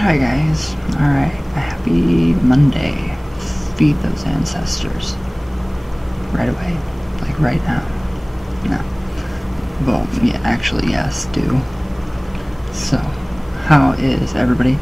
Hi guys. Alright, a happy Monday. Feed those ancestors. Right away. Like right now. No. Well, yeah, actually, yes, do. So, how is everybody?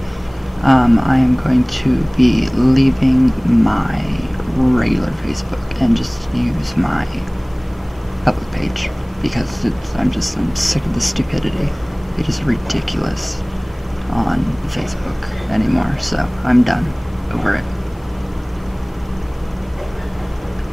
Um, I am going to be leaving my regular Facebook and just use my public page because I'm just I'm sick of the stupidity. It is ridiculous on Facebook anymore, so I'm done over it.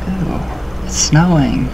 Ew, it's snowing.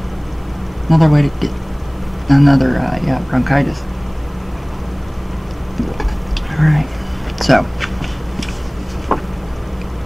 Another way to get another uh, yeah bronchitis. All right, so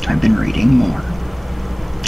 I've been reading more,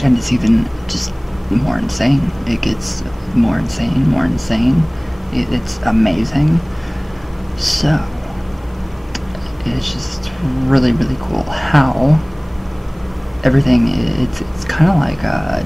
and it's even just more insane. It gets more insane, more insane. It, it's amazing. So it's just really, really cool how everything. It's it's kind of like uh,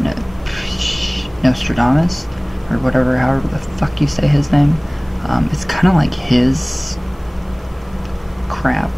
Nostradamus or whatever, however the fuck you say his name. Um, it's kind of like his crap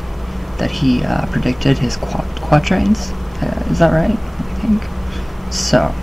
that he uh, predicted his quat quatrains. Uh, is that right? I think so.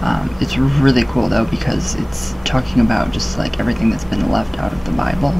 Um, it's really cool though because it's talking about just like everything that's been left out of the Bible,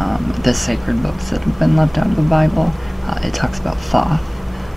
um, the sacred books that have been left out of the Bible. Uh, it talks about Thoth.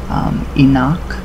Um, Enoch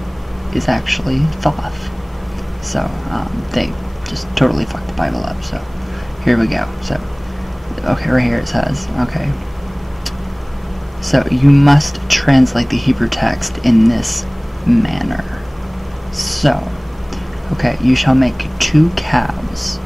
is actually Thoth. So um, they just totally fucked the Bible up. So here we go. So okay, right here it says okay. So you must translate the Hebrew text in this manner. So Okay, you shall make two calves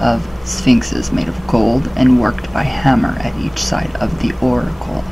of sphinxes made of gold and worked by hammer at each side of the oracle.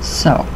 So,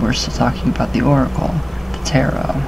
we're still talking about the oracle, the tarot.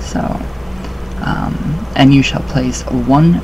So, um, and you shall place one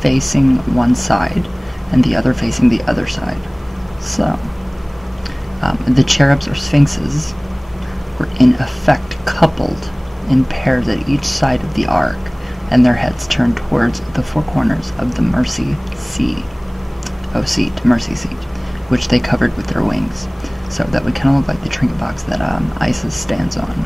facing one side and the other facing the other side. So, um, the cherubs or sphinxes were in effect coupled in pairs at each side of the ark and their heads turned towards the four corners of the mercy seat, oh seat, mercy seat, which they covered with their wings. So that would kind of look like the trinket box that um, Isis stands on,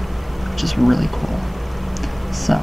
which is really cool. So,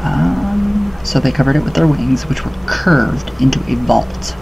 um, so they covered it with their wings, which were curved into a vault,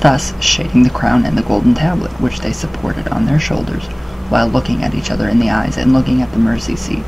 thus shading the crown and the golden tablet, which they supported on their shoulders, while looking at each other in the eyes and looking at the mercy seat.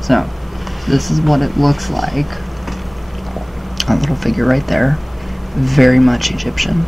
So, this is what it looks like. A little figure right there. Very much Egyptian.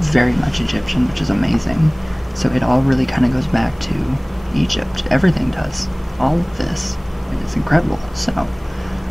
Very much Egyptian, which is amazing. So it all really kind of goes back to Egypt. Everything does. All of this. It's incredible. So,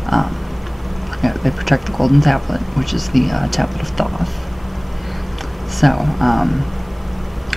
um, yeah, they protect the golden tablet, which is the uh, tablet of Thoth. So, um,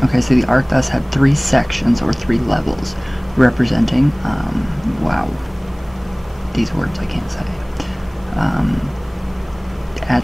okay, so the ark thus had three sections or three levels representing, um, wow, these words I can't say. Um, at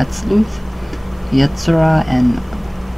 Atziluth, Yetzirah, and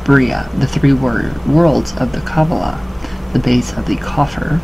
Briah, the three word worlds of the Kabbalah, the base of the coffer,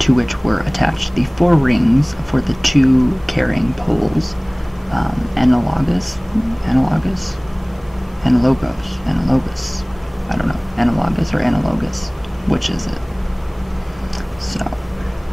to which were attached the four rings for the two carrying poles, um, analogous, analogous, analogous, analogous. I don't know, analogous or analogous. Which is it?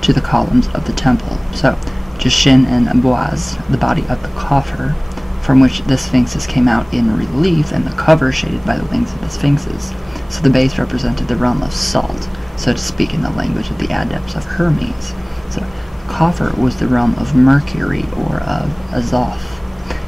To the columns of the temple. So, Jachin and Boaz, the body of the coffer, from which the sphinxes came out in relief, and the cover shaded by the wings of the sphinxes. So the base represented the realm of salt, so to speak in the language of the adepts of Hermes. So the coffer was the realm of Mercury or of Azoth,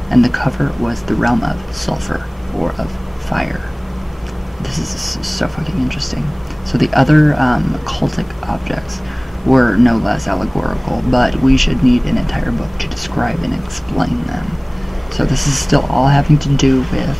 and the cover was the realm of sulfur or of fire. This is so fucking interesting. So the other um, cultic objects were no less allegorical, but we should need an entire book to describe and explain them. So this is still all having to do with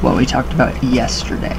what we talked about yesterday,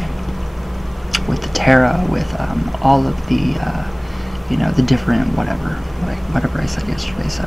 with the tarot, with um, all of the, uh, you know, the different whatever, like whatever I said yesterday. So,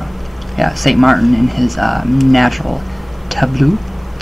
yeah, Saint Martin in his um, natural tableau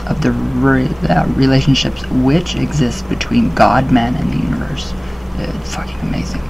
of the re uh, relationships which exist between God, man, and the universe. It's fucking amazing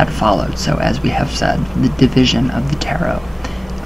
had followed, so as we have said, the division of the tarot,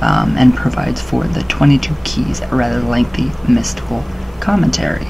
um, and provides for the 22 keys a rather lengthy mystical commentary.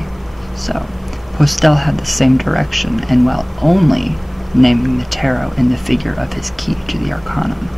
So, Postel had the same direction, and while only naming the tarot in the figure of his key to the arcanum,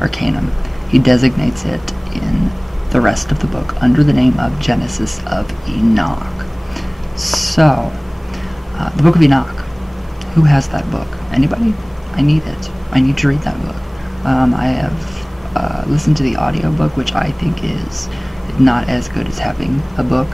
arcanum, he designates it in the rest of the book under the name of Genesis of Enoch. So, uh, the Book of Enoch. Who has that book? Anybody? I need it. I need to read that book. Um, I have uh, listened to the audiobook, which I think is not as good as having a book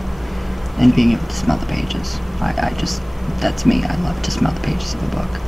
and being able to smell the pages. I, I just, that's me. I love to smell the pages of a book.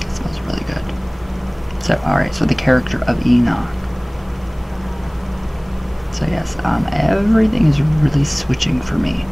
It smells really good. So, alright, so the character of Enoch. So yes, um, everything is really switching for me,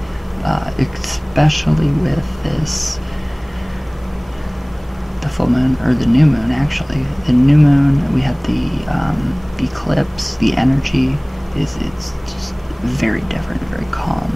uh, especially with this, full moon, or the new moon actually. The new moon, we had the um, eclipse, the energy is, it's just very different, very calm,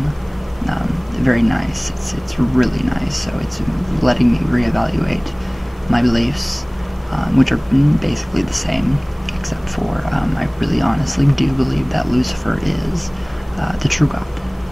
um, very nice. It's, it's really nice, so it's letting me reevaluate my beliefs, um, which are basically the same except for um, I really honestly do believe that Lucifer is uh, the true God,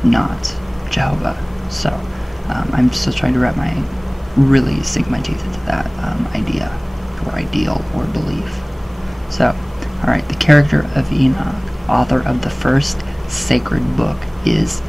not Jehovah. So um, I'm still trying to wrap my, really sink my teeth that um, idea, or ideal, or belief. So, alright, the character of Enoch, author of the first sacred book, is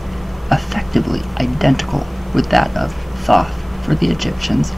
effectively identical with that of Thoth for the Egyptians,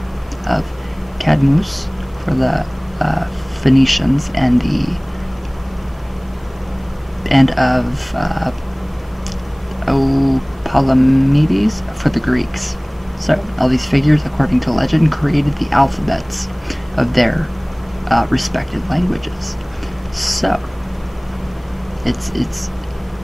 of Cadmus for the uh, Phoenicians and the and of uh, Palamedes for the Greeks. So all these figures, according to legend, created the alphabets of their uh, respective languages. So it's it's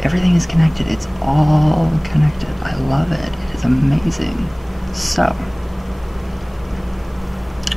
everything is connected. It's all connected. I love it. It is amazing. So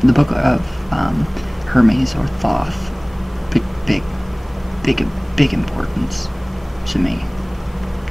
the book of um, Hermes or Thoth. Big, big, big, big importance to me.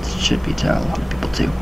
It should be to a lot of people too.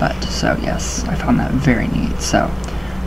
But, so yes, I found that very neat. So,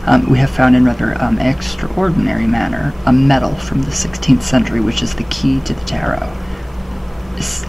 um, we have found in rather um, extraordinary manner a medal from the 16th century, which is the key to the tarot.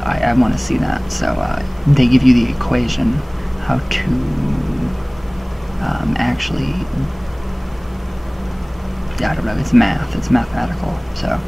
I, I want to see that. So, uh, they give you the equation how to um, actually I don't know, it's math, it's mathematical. So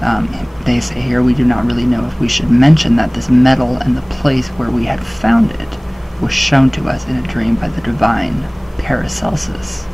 um, they say here we do not really know if we should mention that this medal and the place where we had found it was shown to us in a dream by the divine Paracelsus.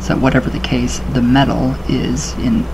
So whatever the case, the medal is in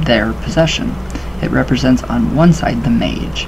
their possession. It represents on one side the mage,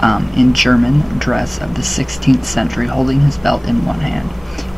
um, in German dress of the 16th century, holding his belt in one hand,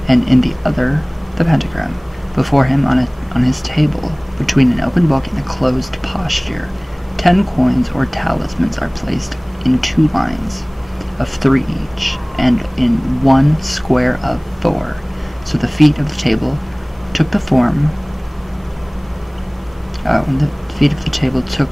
and in the other the pentagram. Before him on, a, on his table, between an open book and a closed posture, ten coins or talismans are placed in two lines of three each, and in one square of four. So the feet of the table took the form. Uh, when the feet of the table took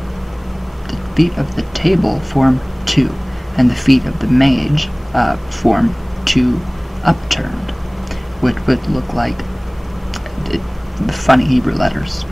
the feet of the table form two, and the feet of the mage uh, form two upturned, which would look like the funny Hebrew letters,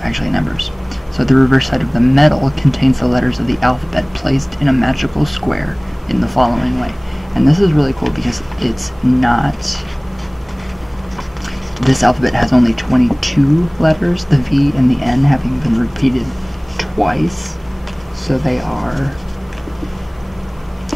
actually numbers. So the reverse side of the medal contains the letters of the alphabet placed in a magical square in the following way. And this is really cool because it's not... This alphabet has only 22 letters, the V and the N having been repeated twice. So they are...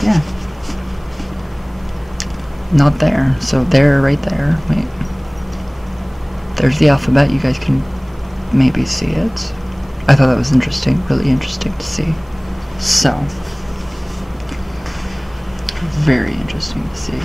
Yeah. Not there. So they're right there. Wait. There's the alphabet, you guys can maybe see it. I thought that was interesting, really interesting to see. So, very interesting to see.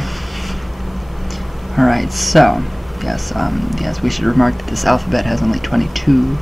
Alright, so, yes, um, yes, we should remark that this alphabet has only 22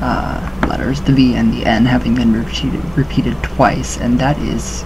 uh, letters, the V and the N having been repeated, repeated twice, and that is,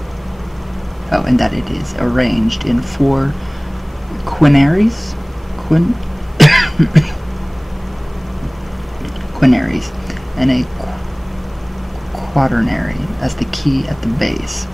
oh, and that it is arranged in four quinaries? Quin... quinaries and a quaternary as the key at the base.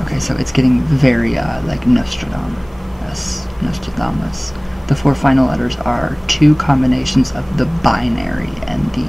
Okay, so it's getting very uh, like Nostradamus. Nostradamus. The four final letters are two combinations of the binary and the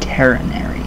ternary.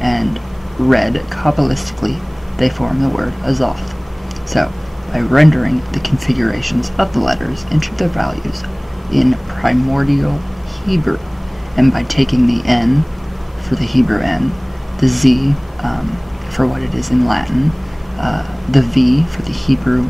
And read Kabbalistically, they form the word Azoth. So, by rendering the configurations of the letters into their values, in primordial Hebrew. And by taking the N for the Hebrew N, the Z um, for what it is in Latin, uh, the V for the Hebrew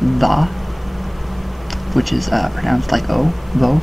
the, which is uh, pronounced like O, vo,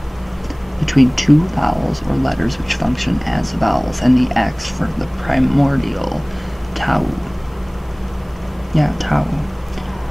between two vowels or letters which function as vowels, and the X for the primordial tau. Yeah, tau.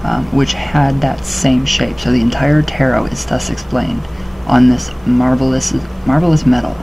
Um, which had that same shape. So the entire tarot is thus explained on this marvelous, marvelous metal,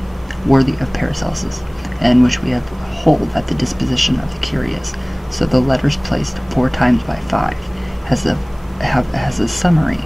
worthy of Paracelsus, and which we have hold at the disposition of the curious. So the letters placed four times by five has a have has a summary,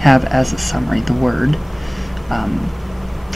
have as a summary the word um,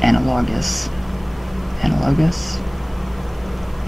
analogous, analogous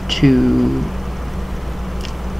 to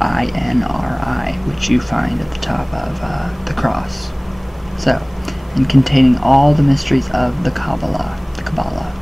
INRI, which you find at the top of uh, the cross. So, and containing all the mysteries of the Kabbalah, the Kabbalah.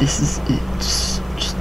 This is it's just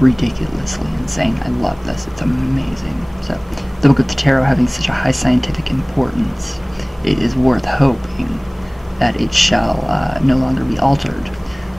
ridiculously insane. I love this. It's amazing. So, the Book of the Tarot having such a high scientific importance, it is worth hoping that it shall uh, no longer be altered.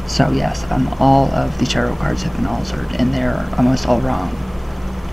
So yes, um, all of the tarot cards have been altered, and they're almost all wrong.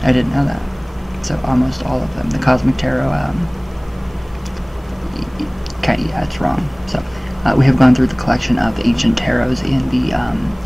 I didn't know that. So almost all of them. The Cosmic Tarot, um, okay, yeah, it's wrong. So uh, we have gone through the collection of ancient tarots in the um,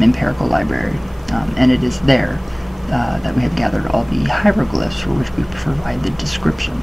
Empirical Library, um, and it is there uh, that we have gathered all the hieroglyphs for which we provide the description.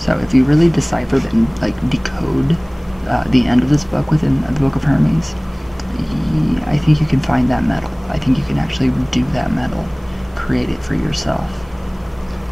So if you really decipher and like decode uh, the end of this book within the Book of Hermes, I think you can find that metal. I think you can actually do that metal, create it for yourself.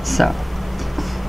So,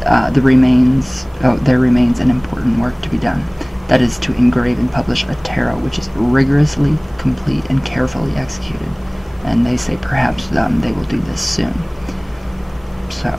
uh, the remains, oh, there remains an important work to be done. That is to engrave and publish a tarot which is rigorously complete and carefully executed. And they say perhaps um, they will do this soon. So,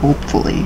hopefully,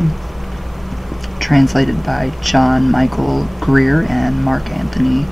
translated by John Michael Greer and Mark Anthony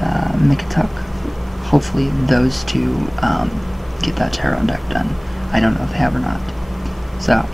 uh, McIntosh. Hopefully, those two um, get that tarot deck done. I don't know if they have or not. So,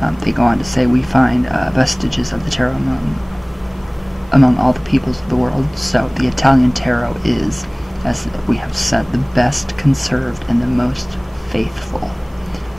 um, they go on to say we find uh, vestiges of the tarot among, among all the peoples of the world. So, the Italian tarot is, as we have said, the best conserved and the most faithful.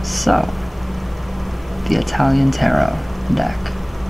So, the Italian tarot deck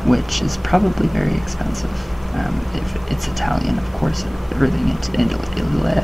which is probably very expensive. Um, if it's Italian, of course, everything in Italy,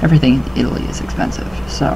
everything in Italy is expensive. So,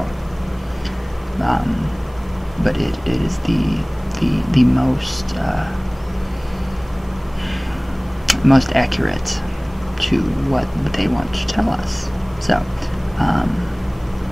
um, but it, it is the the the most uh, most accurate to what they want to tell us. So, um,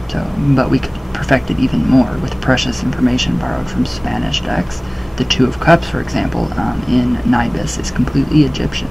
so, but we could perfect it even more with precious information borrowed from Spanish decks the Two of Cups, for example, um, in Nibis is completely Egyptian.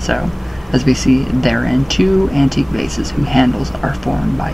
So, as we see therein, two antique vases whose handles are formed by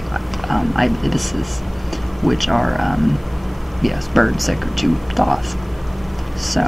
um, ibises, which are, um, yes, birds sacred to Thoth. So,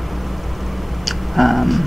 um,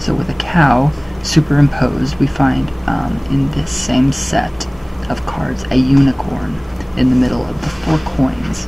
so with a cow superimposed, we find um, in this same set of cards a unicorn in the middle of the four coins.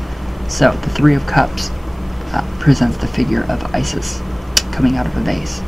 So the Three of Cups uh, presents the figure of Isis coming out of a vase.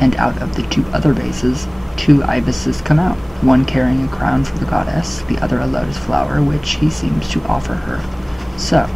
And out of the two other vases, two ibises come out, one carrying a crown for the goddess, the other a lotus flower, which he seems to offer her. So,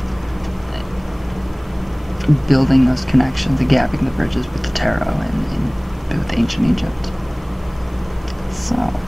building those connections, the gapping the bridges with the tarot and, and with ancient Egypt. So,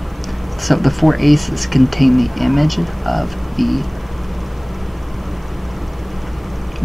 so the four aces contain the image of the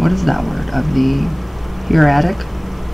what is that word? Of the hieratic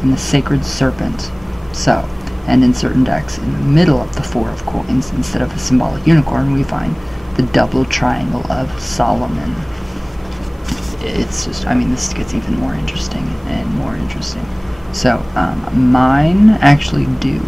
and the sacred serpent. So, and in certain decks, in the middle of the four of coins, instead of a symbolic unicorn, we find the double triangle of Solomon. It's just, I mean, this gets even more interesting and more interesting. So, um, mine actually do.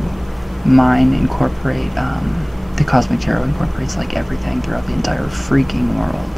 Mine incorporate, um, the Cosmic Tarot incorporates like everything throughout the entire freaking world.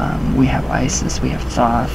Um, we have Isis, we have Thoth,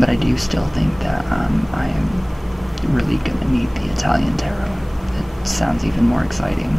but I do still think that um, I am really going to need the Italian tarot. It sounds even more exciting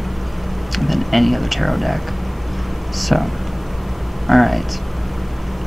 than any other tarot deck. So, alright.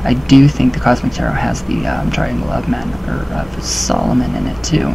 I do think the Cosmic Tarot has the um, Triangle of Man, or of Solomon in it too.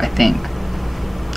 I think.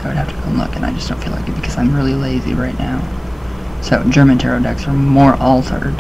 I would have to go and look, and I just don't feel like it because I'm really lazy right now. So, German tarot decks are more altered.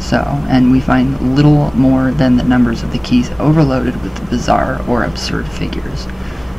So, and we find little more than the numbers of the keys overloaded with bizarre or absurd figures.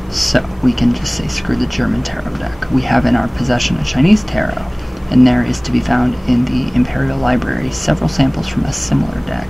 So, we can just say screw the German tarot deck. We have in our possession a Chinese tarot, and there is to be found in the Imperial Library several samples from a similar deck.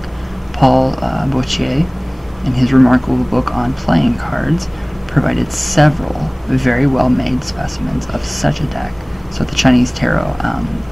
Paul uh, in his remarkable book on playing cards, provided several very well made specimens of such a deck. So the Chinese tarot um,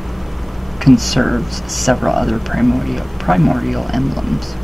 conserves several other primordial, primordial emblems.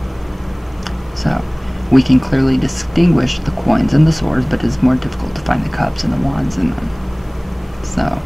So we can clearly distinguish the coins and the swords, but it is more difficult to find the cups and the wands in them. So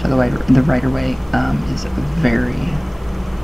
why the, writer, the Rider-Waite um, is very,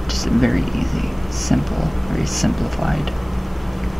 just very easy, simple, very simplified.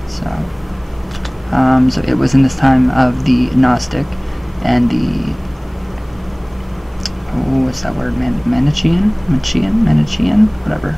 So, um, so it was in this time of the Gnostic and the oh, what's that word? Man- Manichean, Manichean, Manichean, whatever.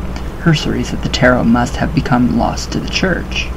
Hersaries that the tarot must have become lost to the church.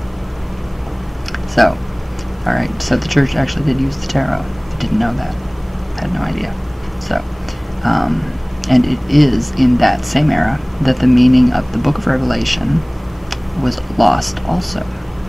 So, all right. So the church actually did use the tarot. I didn't know that. I had no idea. Um, and it is in that same era that the meaning of the Book of Revelation was lost also.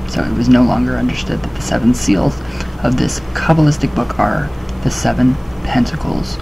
So it was no longer understood that the seven seals of this Kabbalistic book are the seven pentacles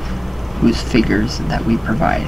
whose figures that we provide,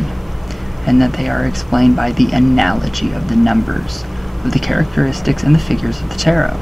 and that they are explained by the analogy of the numbers of the characteristics and the figures of the tarot.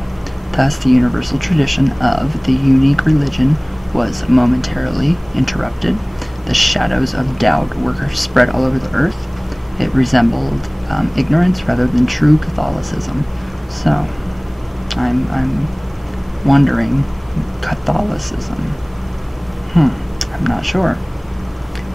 Thus, the universal tradition of the unique religion was momentarily interrupted. The shadows of doubt were spread all over the earth. It resembled um, ignorance rather than true Catholicism. So, I'm, I'm wondering Catholicism. Hmm, I'm not sure.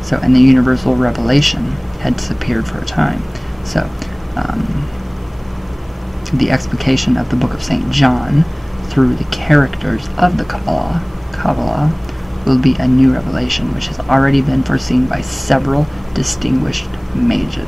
So, and the universal revelation had disappeared for a time. So, um, the explication of the book of St. John through the characters of the Kabbalah, Kabbalah will be a new revelation which has already been foreseen by several distinguished mages.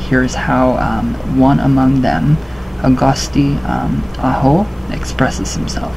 Here's how um, one among them Augusti um, Aho expresses himself.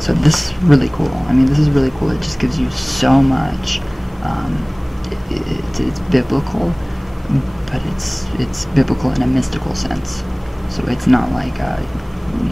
So this is really cool. I mean, this is really cool. It just gives you so much. Um, it, it, it's biblical, but it's it's biblical in a mystical sense. So it's not like uh,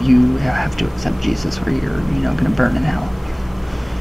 you have to accept Jesus or you're you know going to burn in hell.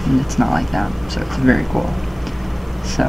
And it's not like that. So it's very cool. So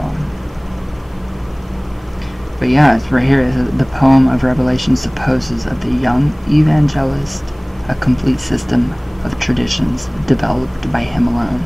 but yeah, it's right here. The poem of Revelation supposes of the young evangelist a complete system of traditions developed by him alone.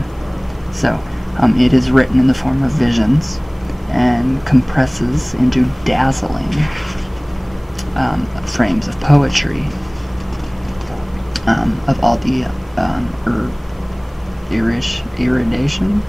So, um, it is written in the form of visions and compresses into dazzling um, frames of poetry um, of all the um, er, irish, iridation,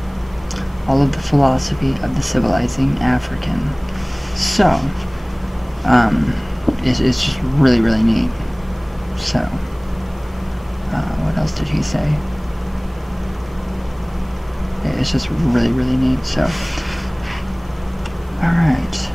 all of the philosophy of the civilizing African so, um, it's, it's just really, really neat. So, uh, what else did he say? It's just really, really neat. So, alright.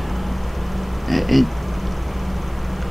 It, it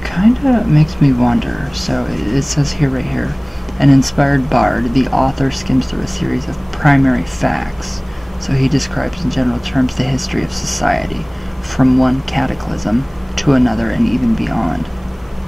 kind of makes me wonder. So, it, it says here, right here, an inspired bard, the author skims through a series of primary facts. So he describes in general terms the history of society, from one cataclysm to another and even beyond.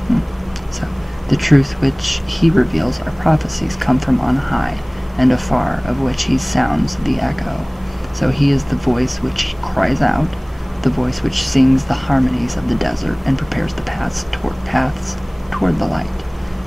Hmm. So, the truth which he reveals are prophecies come from on high and afar, of which he sounds the echo. So he is the voice which cries out, the voice which sings the harmonies of the desert and prepares the paths toward paths toward the light.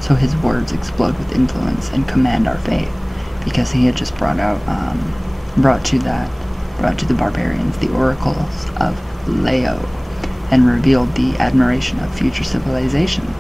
So his words explode with influence and command our faith, because he had just brought out, um, brought to that, brought to the barbarians the oracles of Leo, and revealed the admiration of future civilizations,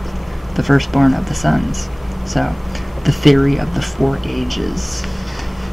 the firstborn of the suns. So, the theory of the four ages.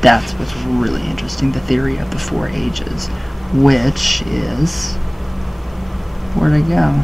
That's what's really interesting, the theory of the four ages, which is. Where'd I go?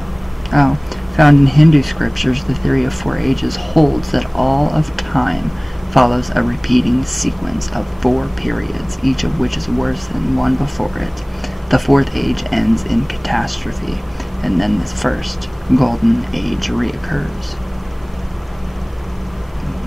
Oh, found in Hindu scriptures, the theory of four ages holds that all of time follows a repeating sequence of four periods, each of which is worse than one before it. The fourth age ends in catastrophe, and then the first golden age reoccurs.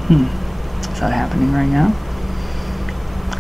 Hmm. Is that happening right now?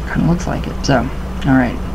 Kind of looks like it. So, alright.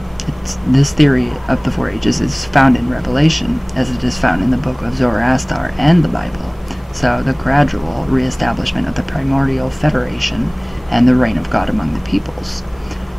This theory of the four ages is found in Revelation, as it is found in the book of Zoroaster and the Bible. So, the gradual reestablishment of the primordial federation and the reign of God among the peoples,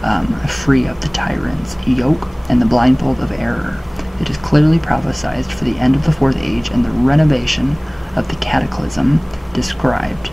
um, free of the tyrant's yoke and the blindfold of error. It is clearly prophesied for the end of the fourth age and the renovation of the cataclysm described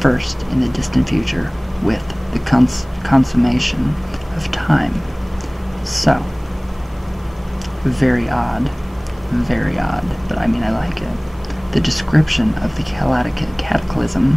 first in the distant future with the cons consummation of time. So, very odd, very odd, but I mean I like it. The description of the cataclysm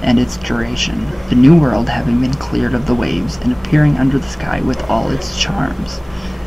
and its duration, the new world having been cleared of the waves and appearing under the sky with all its charms,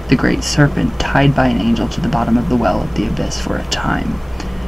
the great serpent tied by an angel to the bottom of the well of the abyss for a time.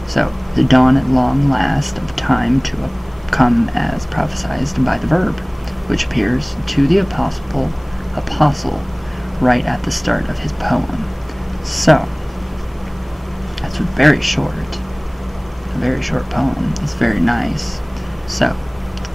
So, the dawn at long last of time to come as prophesied by the verb, which appears to the apostle, apostle right at the start of his poem. So, that's very short. A very short poem. It's very nice. So,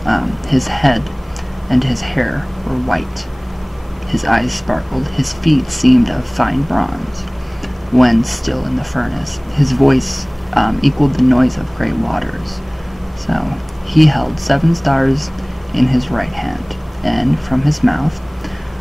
um, his head and his hair were white. His eyes sparkled. His feet seemed of fine bronze when still in the furnace. His voice um, equaled the noise of great waters. So he held seven stars in his right hand, and from his mouth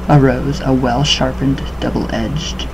arose a well sharpened, double edged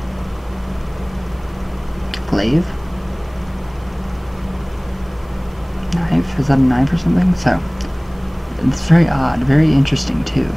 glaive. Knife? Is that a knife or something? So, it's very odd, very interesting too.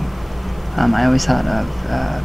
Um, I always thought of uh,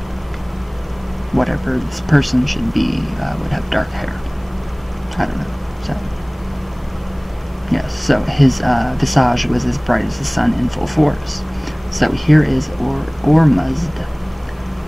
whatever this person should be uh, would have dark hair. I don't know. So, yes, so his uh, visage was as bright as the sun in full force. So here is or Ormuzd,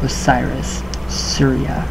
Osiris, Surya,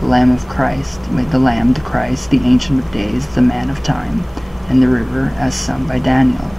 the Lamb of Christ, the Lamb, the Christ, the Ancient of Days, the Man of Time, and the river as sung by Daniel.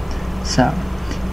So,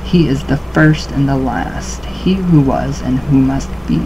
he is the first and the last, he who was and who must be,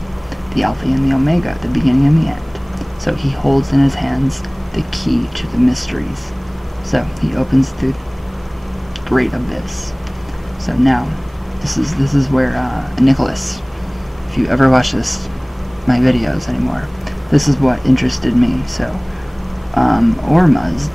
the Alpha and the Omega, the beginning and the end. So he holds in his hands the key to the mysteries. So he opens the great abyss. So now, this is this is where uh, Nicholas, if you ever watch this, my videos anymore, this is what interested me. So, um, Ormuzd,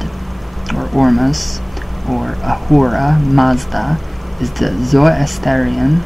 or Ormus, or Ahura Mazda, is the Zoroastrian,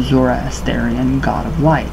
Zoroastrian god of light.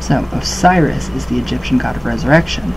So, Osiris is the Egyptian god of resurrection.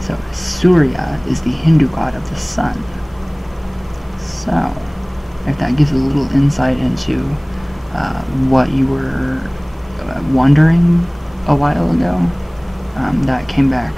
So, Surya is the Hindu god of the sun. So, if that gives a little insight into uh, what you were uh, wondering a while ago, um, that came back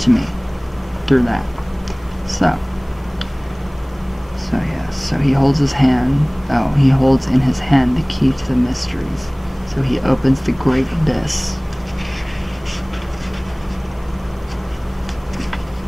to me through that. So, so yes, so he holds his hand, oh, he holds in his hand the key to the mysteries. So he opens the great abyss.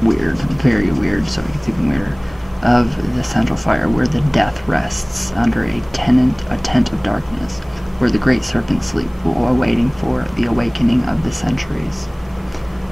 Weird, very weird, so it's even weirder. Of the central fire where the death rests under a tenant, a tent of darkness, where the great serpents sleep, awaiting for the awakening of the centuries.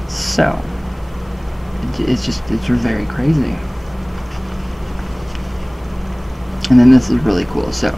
So, it's just, it's very crazy. And then this is really cool. So,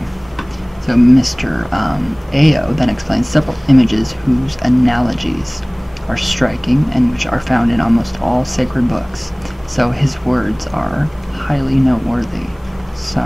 so Mr. Um, Ao then explains several images whose analogies are striking and which are found in almost all sacred books. So his words are highly noteworthy. So,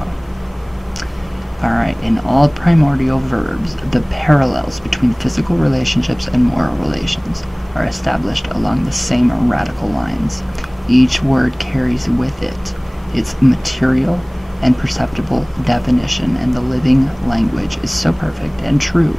alright, in all primordial verbs, the parallels between physical relationships and moral relations are established along the same radical lines. Each word carries with it its material and perceptible definition, and the living language is so perfect and true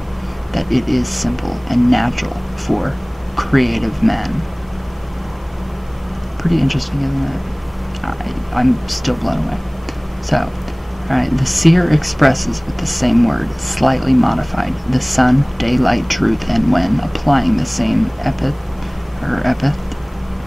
that it is simple and natural for creative men. Pretty interesting, isn't it? I, I'm still blown away. So, alright, the seer expresses with the same word, slightly modified, the sun, daylight, truth, and when applying the same epith, or epith,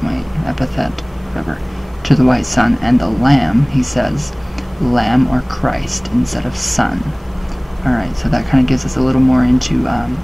wait, epithet, whatever, to the white sun and the lamb, he says, Lamb or Christ instead of sun. Alright, so that kind of gives us a little more into, um,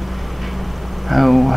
oh,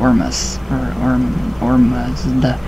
Ormus, or Orm, Ormuzd.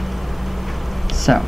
So,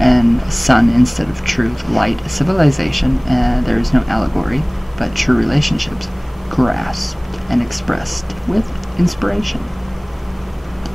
and Sun instead of truth, light, civilization, and there is no allegory, but true relationships, grasped, and expressed with inspiration.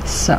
So,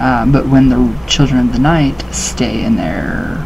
uh, but when the children of the night stay in their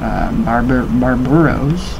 uh, barbar- barbaros,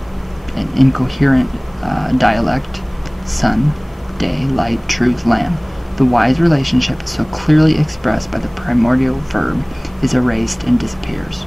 an incoherent uh, dialect, sun, day, light, truth, lamb, the wise relationship so clearly expressed by the primordial verb is erased and disappears.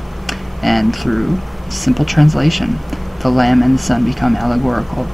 And through simple translation, the lamb and the sun become allegorical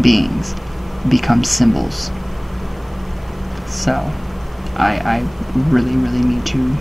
beings, become symbols. So, I, I really, really need to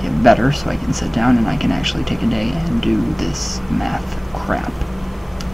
get better so I can sit down and I can actually take a day and do this math crap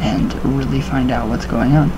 and really find out what's going on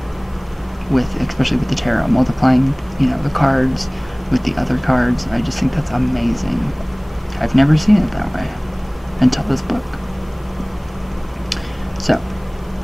with especially with the tarot multiplying you know the cards with the other cards. I just think that's amazing. I've never seen it that way until this book. So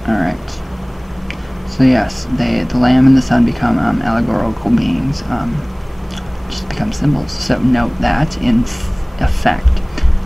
alright so yes they the lamb and the sun become um, allegorical beings um, just become symbols. So note that in effect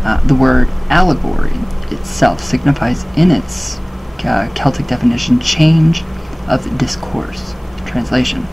uh, the word allegory itself signifies in its uh, Celtic definition change of discourse Translation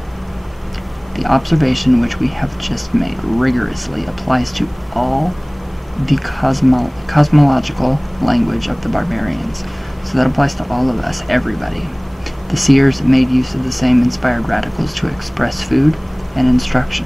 The observation which we have just made rigorously applies to all the cosmo cosmological language of the barbarians. So that applies to all of us, everybody. The seers made use of the same inspired radicals to express food and instruction.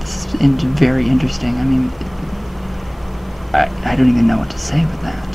This is in very interesting. I mean, I, I don't even know what to say with that.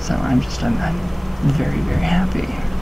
So I'm just, I'm, I'm very, very happy.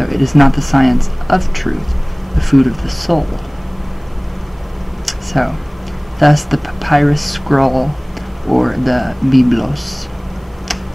So it is not the science of truth, the food of the soul. So, thus the papyrus scroll, or the Biblos,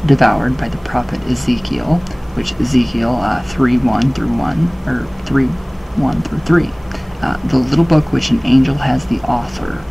devoured by the prophet Ezekiel, which Ezekiel uh, 3 1 through 1, or 3 1 through 3. Uh, the little book which an angel has the author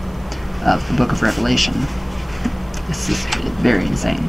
of the book of Revelation. This is very insane.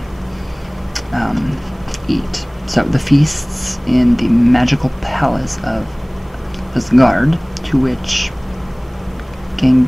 Um, eat. So the feasts in the magical palace of Asgard, to which Gang,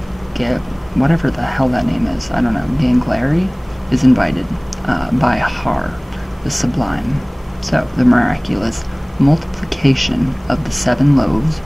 whatever the hell that name is, I don't know, Gangleri, is invited uh, by Har, the sublime. So the miraculous multiplication of the seven loaves,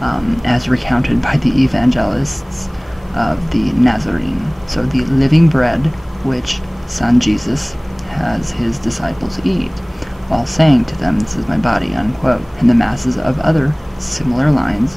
um, as recounted by the evangelists of the Nazarene. So the living bread which Son Jesus has his disciples eat while saying to them, This is my body, unquote. And the masses of other similar lines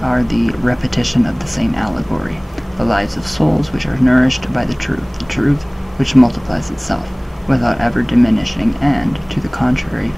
are the repetition of the same allegory, the lives of souls which are nourished by the truth, the truth which multiplies itself without ever diminishing and, to the contrary,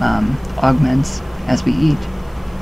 um, augments as we eat.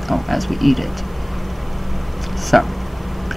Oh, as we eat it. So,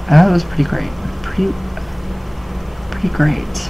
that was pretty great. Pretty, pretty great.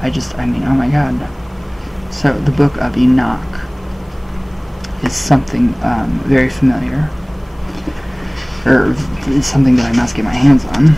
I just, I mean, oh my god, so the book of Enoch is something um, very familiar, or is something that I must get my hands on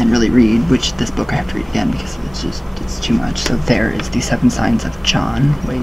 and really read, which this book I have to read again because it's just, it's too much. So there is the seven signs of John. Wait,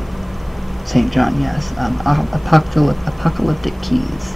St. John, yes. Um, apocalyptic keys.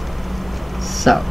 So,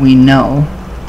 we know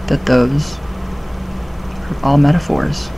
that those are all metaphors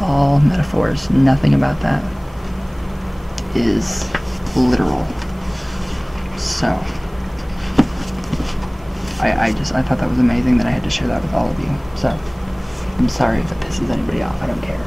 all metaphors. Nothing about that is literal. So, I, I just, I thought that was amazing that I had to share that with all of you. So, I'm sorry if it pisses anybody off. I don't care.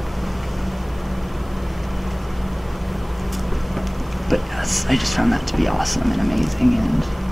But yes, I just found that to be awesome and amazing and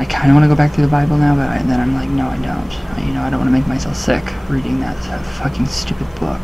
I kind of want to go back through the Bible now, but I, then I'm like, no, I don't. I, you know, I don't want to make myself sick reading that fucking stupid book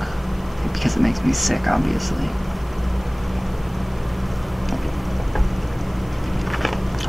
because it makes me sick, obviously.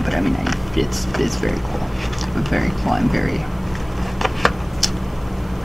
But I mean, I, it's it's very cool. Very cool. I'm very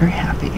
very happy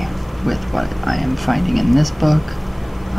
with what I am finding in this book.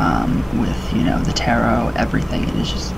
Um, with you know the tarot, everything. It is just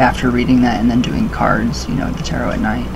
after reading that and then doing cards, you know, the tarot at night,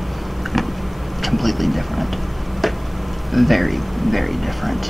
completely different. Very, very different.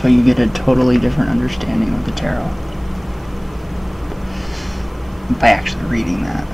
So you get a totally different understanding of the tarot by actually reading that.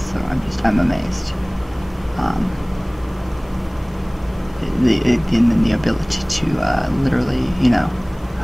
So I'm just, I'm amazed. Um, the, and then the ability to uh, literally, you know,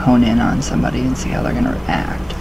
hone in on somebody and see how they're going to react.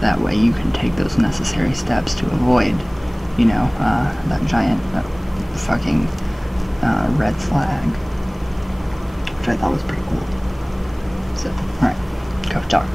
That way you can take those necessary steps to avoid, you know, uh, that giant uh, fucking uh, red flag. Which I thought was pretty cool. So, alright, go talk.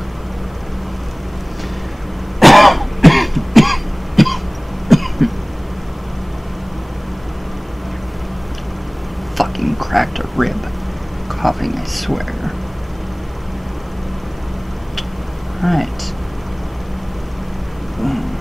fucking cracked a rib. Coughing, I swear. Alright. Boom. Hmm.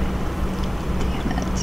Damn it.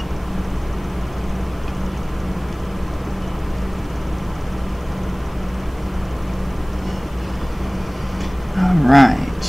Alright.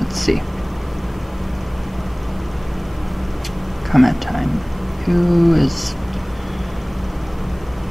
Let's see. Comment time. Who is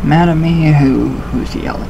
mad at me? Who who's yelling?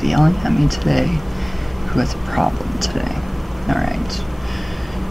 Who's yelling at me today? Who has a problem today? Alright.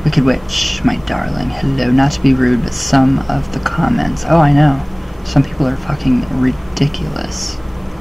Wicked Witch, my darling. Hello, not to be rude, but some of the comments. Oh, I know. Some people are fucking ridiculous.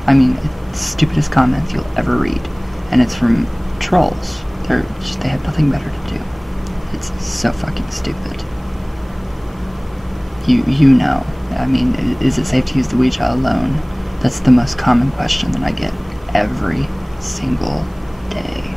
I mean, stupidest comments you'll ever read. And it's from trolls. They're just, they have nothing better to do. It's so fucking stupid. You, you know. I mean, is it safe to use the Ouija alone? That's the most common question that I get every single day.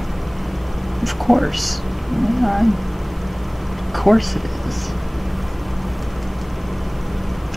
Of course. Yeah, of course it is.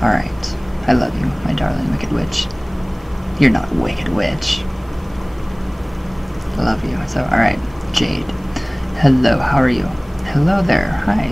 Alright. I love you, my darling Wicked Witch. You're not a Wicked Witch. I love you. So, alright. Jade. Hello, how are you? Hello there. Hi.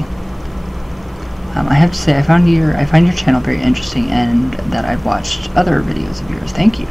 Um, I have to say, I found your I find your channel very interesting, and that I've watched other videos of yours. Thank you.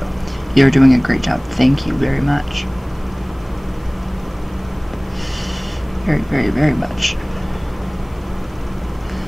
You're doing a great job. Thank you very much. Very, very, very much.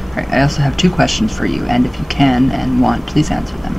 Alright, I also have two questions for you, and if you can and want, please answer them.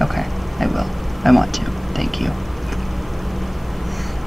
Okay, I will. I want to. Thank you.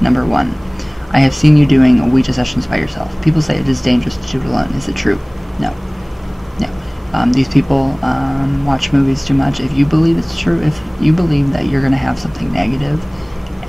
Number one, I have seen you doing Ouija sessions by yourself. People say it is dangerous to do it alone. Is it true? No. Um, these people um, watch movies too much. If you believe it's true, if you believe that you're going to have something negative,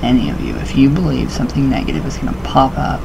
any of you, if you believe something negative is going to pop up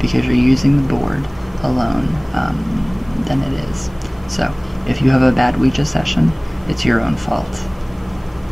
because you're using the board alone, um, then it is. So, if you have a bad Ouija session, it's your own fault.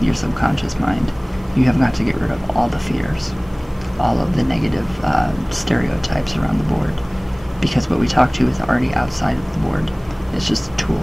Your subconscious mind. You have got to get rid of all the fears, all of the negative uh, stereotypes around the board, because what we talk to is already outside of the board. It's just a tool.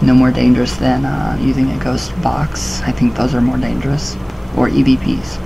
No more dangerous than uh, using a ghost box. I think those are more dangerous. Or EVPs.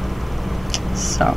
So,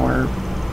or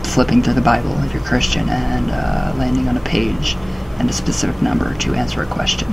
flipping through the Bible if you're Christian and uh, landing on a page and a specific number to answer a question.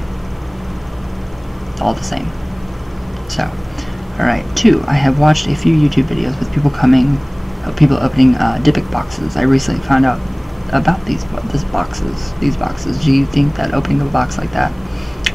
All the same. So, alright, two, I have watched a few YouTube videos with people coming, uh, people opening uh, Dybbuk boxes. I recently found out about these this boxes, these boxes. Do you think that opening a box like that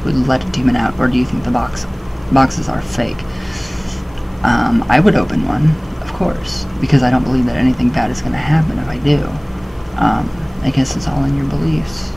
would let a demon out, or do you think the box boxes are fake? Um, I would open one, of course, because I don't believe that anything bad is going to happen if I do. Um, I guess it's all in your beliefs.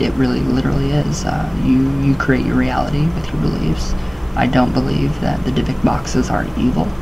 It really, literally is. Uh, you you create your reality with your beliefs. I don't believe that the Dybbuk boxes are evil.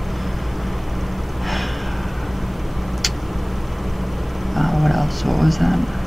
Uh, what else? What was that?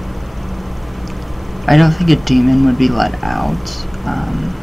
I don't think a demon would be let out um,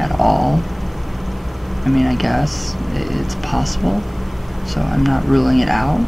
at all. I mean, I guess it's possible, so I'm not ruling it out.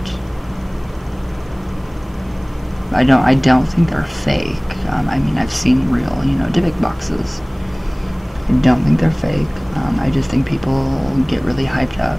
I don't. I don't think they're fake. Um, I mean, I've seen real, you know, Dybbuk boxes. I don't think they're fake. Um, I just think people get really hyped up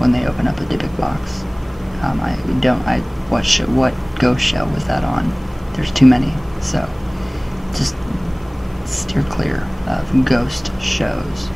when they open up a Dybbuk box. Um, I don't. I what show, what ghost show was that on? There's too many, so just steer clear of ghost shows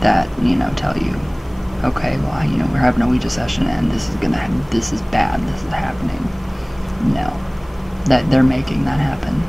that you know tell you, okay, well, you know, we're having a Ouija session and this is gonna, this is bad, this is happening. No, that they're making that happen.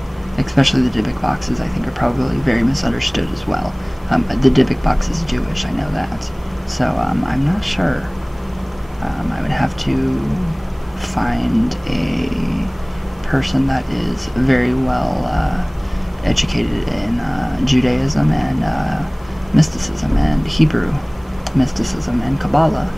Especially the Dybbuk boxes, I think, are probably very misunderstood as well. Um, the Dybbuk box is Jewish, I know that. So um, I'm not sure. Um, I would have to find a person that is very well uh, educated in uh, Judaism and uh, mysticism and Hebrew mysticism and Kabbalah.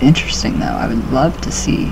Interesting though, I would love to see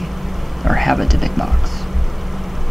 or have a Dybbuk box.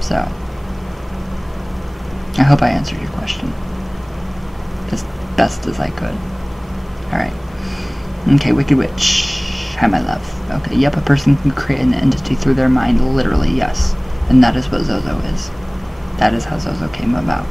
So, I hope I answered your question as best as I could. Alright. Okay, Wicked Witch. Hi, my love. Okay, yep, a person can create an entity through their mind, literally, yes. And that is what Zozo is. That is how Zozo came about.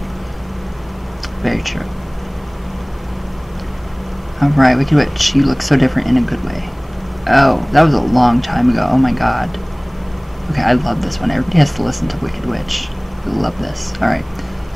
Very true. Alright, Wicked Witch, you looks so different in a good way. Oh, that was a long time ago. Oh my god. Okay, I love this one. Everybody has to listen to Wicked Witch. I love this. Alright.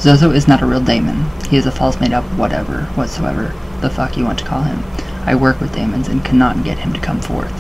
Zozo is not a real daemon. He is a false made up whatever, whatsoever the fuck you want to call him. I work with daemons and cannot get him to come forth.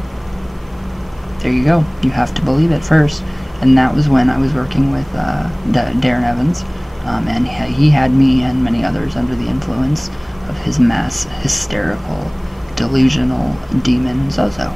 There you go. You have to believe it first. And that was when I was working with uh, Darren Evans, um, and he had me and many others under the influence of his mass hysterical, delusional demon Zozo.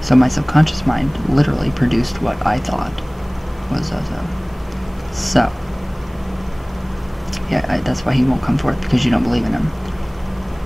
So my subconscious mind literally produced what I thought was Zozo. So, yeah, I, that's why he won't come forth because you don't believe in him,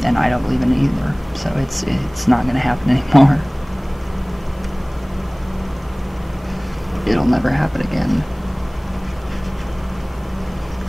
and I don't believe in it either. So it's it's not gonna happen anymore. It'll never happen again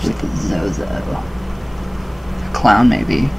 with Zozo. A clown, maybe.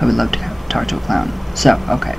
I would love to talk to a clown. So, okay.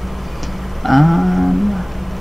Um,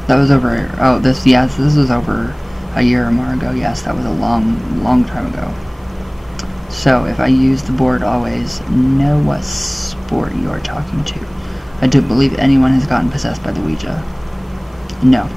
that was over. Oh, this yes, this was over a year or more ago. Yes, that was a long, long time ago. So, if I use the board always, know what sport you are talking to. I don't believe anyone has gotten possessed by the Ouija. No.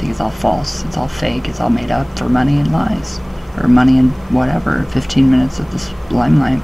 I think it's all false. It's all fake. It's all made up for money and lies. Or money and whatever. 15 minutes of this limelight.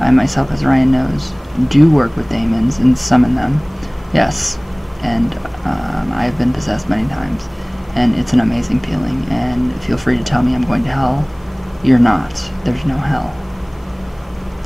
I myself, as Ryan knows, do work with demons and summon them. Yes. And um, I have been possessed many times. And it's an amazing feeling. And feel free to tell me I'm going to hell you're not. There's no hell.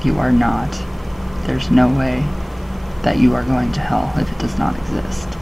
You are not. There's no way that you are going to hell if it does not exist.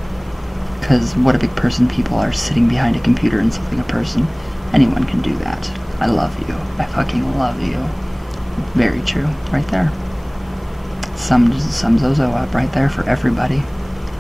Because what a big person people are sitting behind a computer insulting a person. Anyone can do that. I love you. I fucking love you. Very true. Right there. Some, some Zozo up right there for everybody.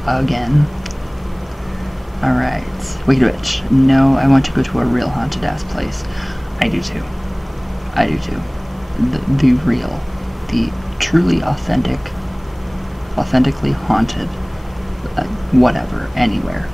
Again. Alright. Wicked Witch. No, I want to go to a real haunted ass place. I do too. I do too. The, the real, the truly authentic, authentically haunted, uh, whatever, anywhere.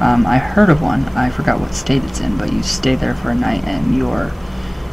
Um, I heard of one. I forgot what state it's in, but you stay there for a night and you're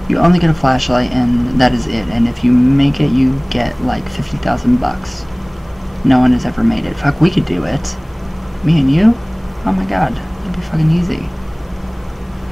you only get a flashlight and that is it. And if you make it, you get like fifty thousand bucks. No one has ever made it. Fuck, we could do it. Me and you? Oh my god, it'd be fucking easy.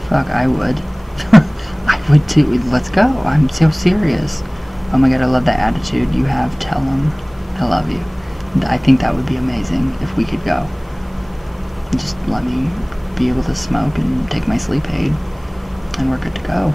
Fuck, I would. I would too. Let's go. I'm so serious. Oh my god, I love that attitude you have. Tell them I love you. I think that would be amazing if we could go. Just let me be able to smoke and take my sleep aid, and we're good to go.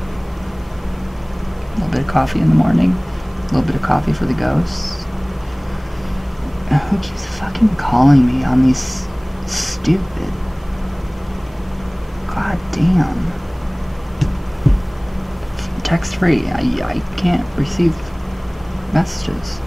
A little bit of coffee in the morning, a little bit of coffee for the ghosts. Who keeps fucking calling me on these stupid? God damn text free. I, I can't receive messages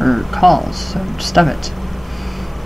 or calls, so stop it.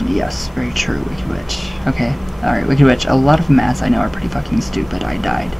Yes, very true, Wicked Witch. Okay, alright, Wicked Witch. A lot of maths I know are pretty fucking stupid. I died.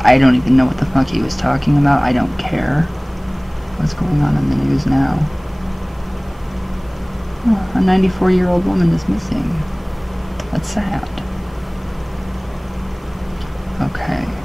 I, don't even know what the fuck he was talking about. I don't care. What's going on in the news now? Oh, a 94 year old woman is missing. That's sad. Okay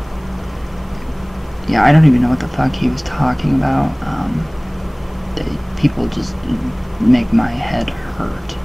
yeah, I don't even know what the fuck he was talking about. Um, people just make my head hurt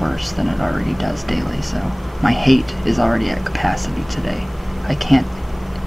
worse than it already does daily. So my hate is already at capacity today. I can't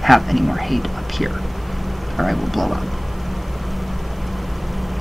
have any more hate up here, or I will blow up.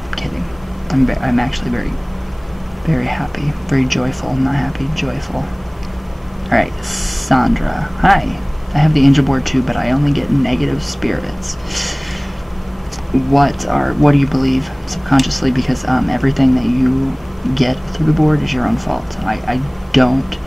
I'm kidding. I'm I'm actually very, very happy, very joyful. Not happy, joyful. All right, Sandra. Hi. I have the angel board too, but I only get negative spirits. What are what do you believe subconsciously? Because um, everything that you get through the board is your own fault. I, I don't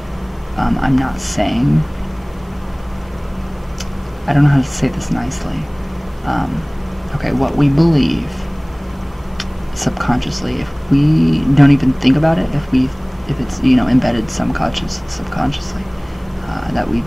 Um, I'm not saying. I don't know how to say this nicely. Um, okay, what we believe subconsciously, if we don't even think about it, if we, if it's you know embedded subconscious, subconsciously, uh, that we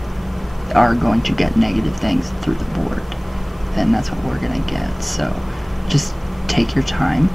are going to get negative things through the board, then that's what we're gonna get. So, just take your time.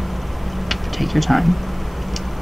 Take your time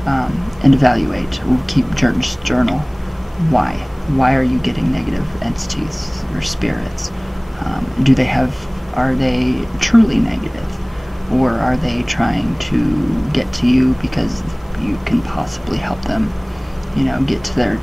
um, and evaluate. We'll Keep journal. Why? Why are you getting negative entities or spirits? Um, do they have? Are they truly negative, or are they trying to get to you because you can possibly help them? You know, get to their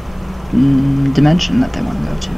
mm, dimension that they want to go to.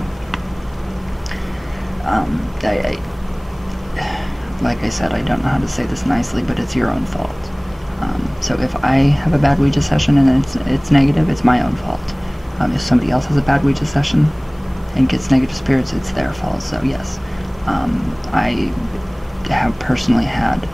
Um, I, I, like I said, I don't know how to say this nicely, but it's your own fault. Um, so if I have a bad Ouija session and it's, it's negative, it's my own fault. Um, if somebody else has a bad Ouija session and gets negative spirits, it's their fault. So yes, um, I have personally had.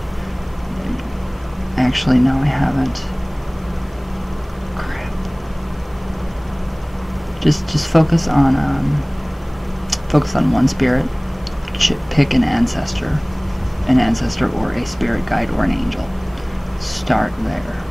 Actually, no, I haven't. Crap. Just, just focus on, um, focus on one spirit. Pick an ancestor, an ancestor or a spirit guide or an angel start there.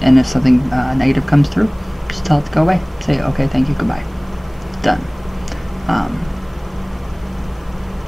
And if something uh, negative comes through, just tell it to go away. Say, okay, thank you, goodbye. Done. Um,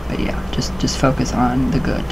but yeah, just, just focus on the good.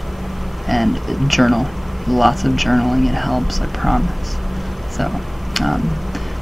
And journal. Lots of journaling, it helps, I promise. So, um,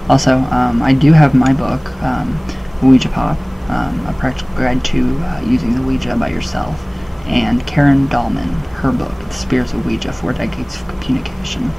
also, um, I do have my book, um, Ouija Pop, um, a practical guide to uh, using the Ouija by yourself and Karen Dahlman, her book, The Spirits of Ouija, Four Decades of Communication.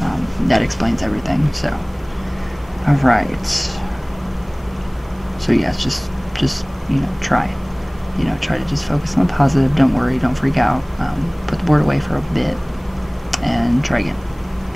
Um, that explains everything, so. Alright. So yes, just, just, you know, try. You know, try to just focus on the positive, don't worry, don't freak out. Um, put the board away for a bit, and try again.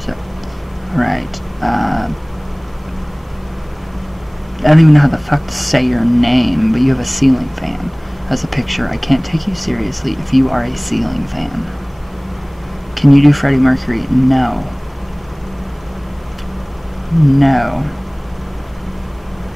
So, alright. Uh, I don't even know how the fuck to say your name, but you have a ceiling fan as a picture. I can't take you seriously if you are a ceiling fan. Can you do Freddie Mercury? No. No.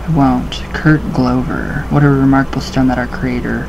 I won't. Kurt Glover. What a remarkable stone that our creator,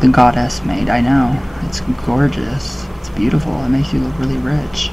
the goddess, made. I know. It's gorgeous. It's beautiful. It makes you look really rich.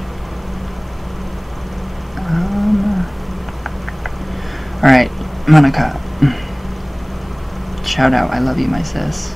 Um, Monica. Shout out, I love you, my sis.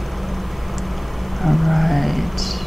Alright.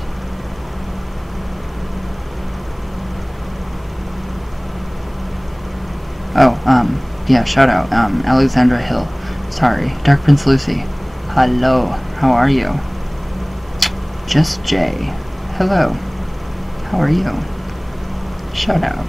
Oh, um, yeah, shout out, um, Alexandra Hill. Sorry, Dark Prince Lucy. Hello, how are you? Just Jay. Hello. How are you? Shout out.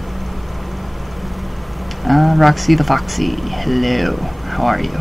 Uh, Roxy the Foxy. Hello. How are you?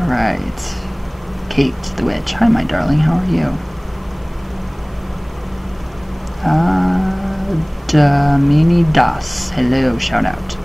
Alright. Kate the Witch. Hi, my darling. How are you? Uh, Damini Das. Hello. Shout out.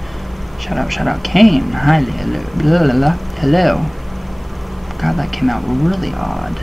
Shout out, shout out. Kane. Hi, hello. Blah, blah, blah. Hello. God, that came out really odd.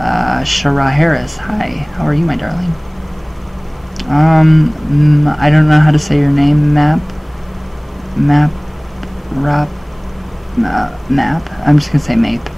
Uh, Shara Harris. Hi. How are you, my darling? Um, mm, I don't know how to say your name, Map. Map. Rap uh, map. I'm just gonna say map.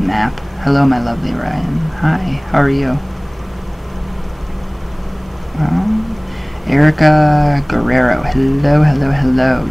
Map. Hello, my lovely Ryan. Hi, how are you? Um, Erica Guerrero. Hello, hello, hello.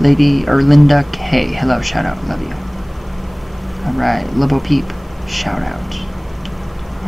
Lady or Linda K. Hello, shout out. Love you. Alright, Lobo Peep. Shout out.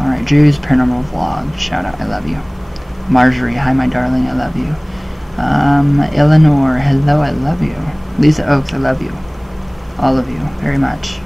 Alright, Drew's Paranormal Vlog. Shout out. I love you. Marjorie. Hi, my darling. I love you. Um, Eleanor. Hello, I love you. Lisa Oaks, I love you. All of you, very much.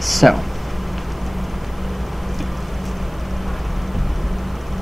So.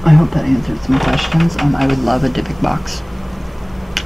I hope that answered some questions. Um, I would love a Dybbuk box.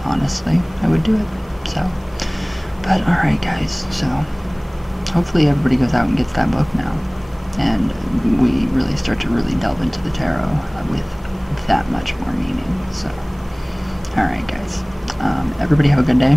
Honestly, I would do it. So. But, alright guys, so. Hopefully everybody goes out and gets that book now. And we really start to really delve into the tarot with that much more meaning. So. Alright guys. Um, everybody have a good day.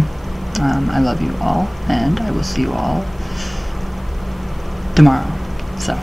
Um, I love you all, and I will see you all tomorrow. So,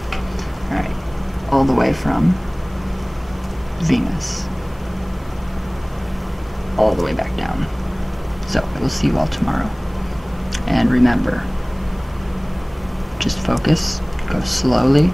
alright. All the way from Venus. All the way back down. So I will see you all tomorrow. And remember, just focus, go slowly,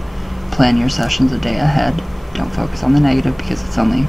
plan your sessions a day ahead. Don't focus on the negative because it's only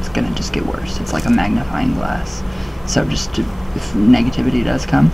it's gonna just get worse. It's like a magnifying glass. So just to, if negativity does come,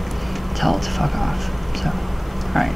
tell it to fuck off. So, alright.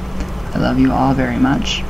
I love you all very much.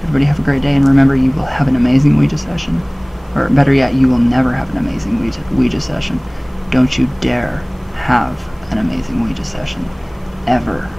Everybody have a great day, and remember, you will have an amazing Ouija session. Or better yet, you will never have an amazing Ouija, Ouija session. Don't you dare have an amazing Ouija session. Ever.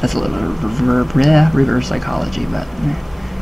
That's a little bit reverse psychology, but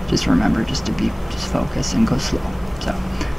just remember just to be, just focus and go slow. So,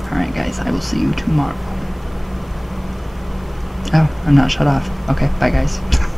alright guys, I will see you tomorrow. Oh, I'm not shut off. Okay, bye guys.